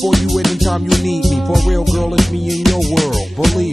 For you anytime you need me. For real, girl, it's me in your world. Believe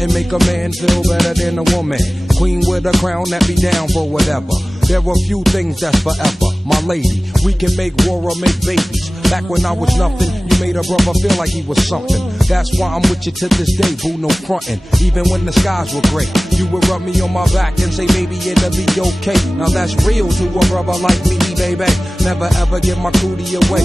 nothing make a man feel better than a woman. Queen with a crown that be down for whatever. There are few things that's forever. My lady, we can make war or make babies. Back when I was nothing, you made a brother feel like he was something. That's why I'm with you to this day, boo, no frontin'. Even when the skies were gray, you would rub me on my back and say, baby, it'll be okay. Now that's real to a brother like me, baby. Never ever give my cootie away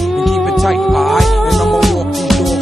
and keep it tight, alright? And I'ma walk these doors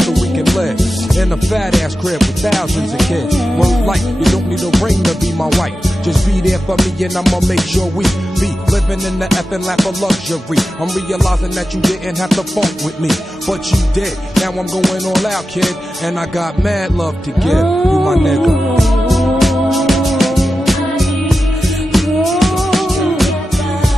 a fat ass crib with thousands of kids. One light, you don't need a ring to be my wife. Just be there for me and I'ma make sure we be living in the effing lap of luxury. I'm realizing that you didn't have to fuck with me, but you did. Now I'm going all out, kid, and I got mad love to give. You my nigga.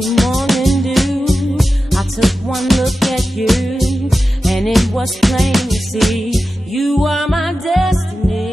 Morning dew, I took one look at you, and it was plain to see you are my destiny.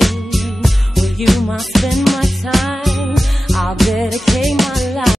With you, I spend my time. I'll dedicate